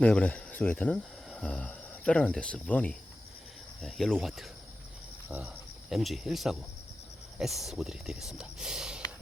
네, 이번에 소개해드는 아, 페르난데스 버니 예, 옐로우 화트 아, MG 149 S 모델이 되겠습니다.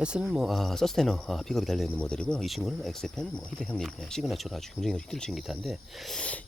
S는 뭐 아, 서스테너 아, 픽업이 달려있는 모델이고요. 이 친구는 엑스펜 뭐 히데 형님 예, 시그너처로 아주 굉장히 히트를 친 기타인데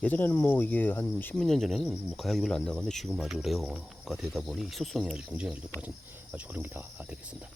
예전에는 뭐 이게 한 십몇 년 전에는 뭐 가격이 별로 안 나갔는데 지금 아주 레어가 되다 보니 희소성이 아주 굉장히 높아진 아주 그런 기타가 되겠습니다.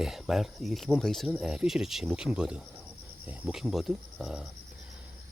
예, 말 이게 기본 베이스는 예, 피쉬리치 모킹버드 예, 모킹버드 아,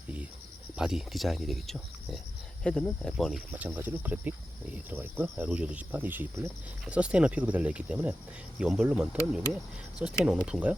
이 바디 디자인이 되겠죠. 예. 헤드는 예, 버니 마찬가지로 그래픽 예, 들어가 있고요. 예, 로저드 지판 22 플랫 예, 서스테이너 픽업이 달려 있기 때문에 이 원벌로 먼턴 요게 서스테이너 온오프인가요?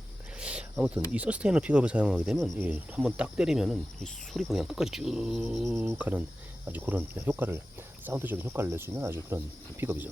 아무튼 이 서스테이너 픽업을 사용하게 되면 이 한번 딱 때리면은 이 소리가 그냥 끝까지 쭉 하는 아주 그런 효과를 사운드적인 효과를 낼 수 있는 아주 그런 픽업이죠.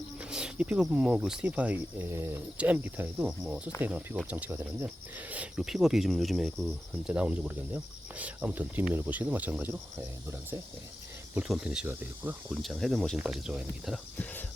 이 픽업은 뭐그 스티파이 잼 기타에도 뭐 서스테이너 픽업 장치가 되는데 이 픽업이 지금 요즘에 그 이제 나오는지 모르겠네요. 아무튼 뒷면을 보시도 마찬가지로 예, 노란색 예, 볼트원 피니시가 되어 있고요. 고린장 헤드머신까지 들어가 있는 기타라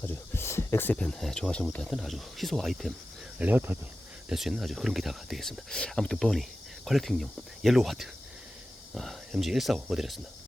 아주 엑스펜 예, 좋아하시는 분들한테는 아주 희소 아이템 레어 타입이 될 수 있는 아주 그런 기타가 되겠습니다. 아무튼 버니 컬렉팅용 옐로우 하트 아, MG 145 모델이었습니다.